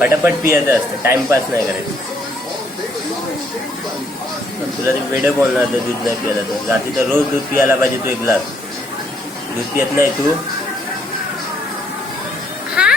पटापट पियाचं असतं टाइमपास नाही करायचं पण तुला ते वेडं बोलणार तर दूध नाही पियाला तर रात्री तर रोज दूध पियाला पाहिजे तू एक ग्लास. दूध पियत नाही तू? हा?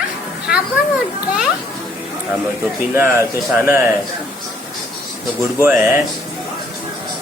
हा मग तो पिणार तो शहाणा आहे. तो गुड बॉय आहे.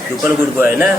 तू पण गुड बॉय आहे ना?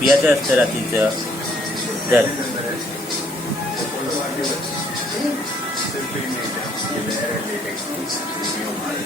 पियाचं असतं रात्रीचं तर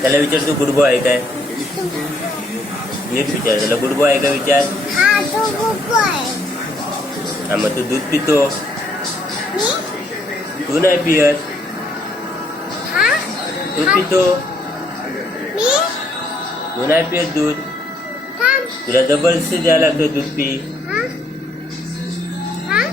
त्याला विचार तू गुड बॉय आहे काय? नीट विचार त्याला गुड बॉय आहे का? विचार. हा मग तू दूध पितो. तू नाही पियत. हा तू पितो. मी तू नाही पियत दूध. तुला जबरदस्ती द्यायला लागतं दूध पी.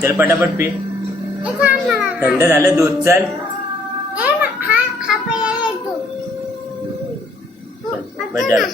चल पटापट पी. थंड झालं दूध चल. बस झालं.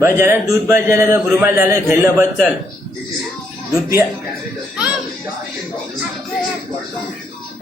बस दूध बस झालं तर रुमाल झालं खेळणं बस चल. दूध पिया.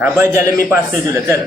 हा बस झालं मी पाचतो तुला चल.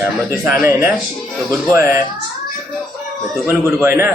हा, मग तू शहाणा आहे ना? तो गुड बॉय आहे. मग तू पण गुड बॉय ना?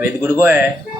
वेद गुड बॉय आहे.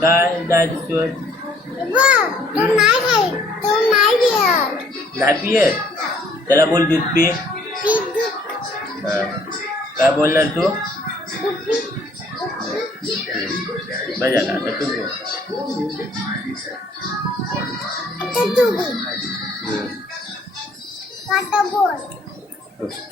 काय नाही दिसत बघ तो नाही पियत? त्याला बोल दूध पी. काय बोलणार तू? झालं आता तू बोल.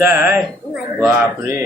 आहे बापरे.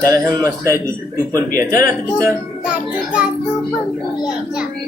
त्याला सांग मस्त आहे तू तू पण पियाचं रात्रीचं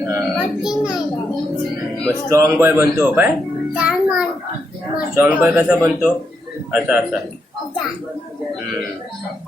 हा. मग स्ट्रॉंग बॉय बनतो काय? त्या मन- स्ट्रॉंग बॉय कसा बनतो? असा असा जा. हम्म.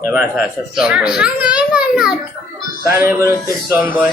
तेव्हा असा असा स्ट्रॉंग हा बॉय हा नाही म्हणत का नाही बनत तो स्ट्रॉंग बॉय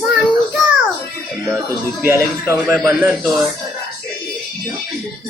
म्हणतो मग तो दूध पियाला की स्ट्रॉंग बॉय बनणार तो?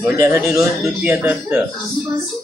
मग त्यासाठी रोज दूध पियाचं असतं।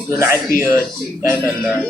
तू नाही पियत काय करणार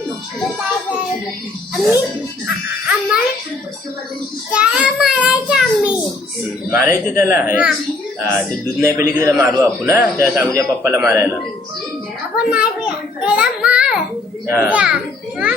मारायचं त्याला आहे. हा दूध नाही पिली की त्याला मारू आपण हा? त्याला सांगू पप्पाला मारायला. आपण नाही पिया त्याला मार हा. द्या. हा?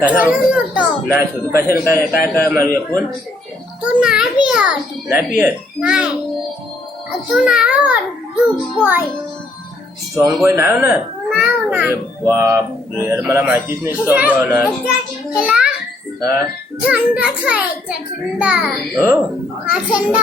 कसा सोडून होतो नाही सोडू कशाने काय काय काय मारूया आपण तू नाही पियत नाही पियत नाही तू नाही होत तू बॉय स्ट्रॉंग बॉय नाही होणार नाही अरे होणार बापरे अरे मला माहितीच नाही स्ट्रॉंग बॉय होणार त्याच्या- त्याला हा थंड खायचं थंड हो हा थंड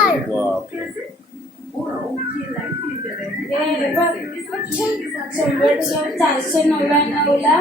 शंभरच्या चारशे नव्याण्णवला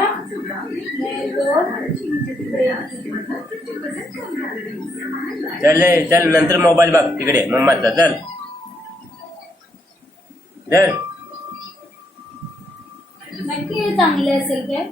चल चल नंतर मोबाईल बघ तिकडे मम्माचा चल. चल नक्की चांगले असेल काय?